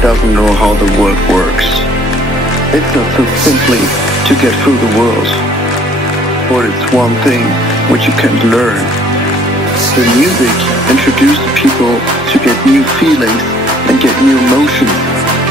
doesn't know how the world works. It's not so simply to get through the world, but it's one thing which you can learn. The music introduces people to get new feelings and get new emotions.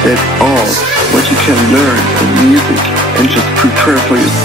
That's all what you can learn from music and just prepare for yourself.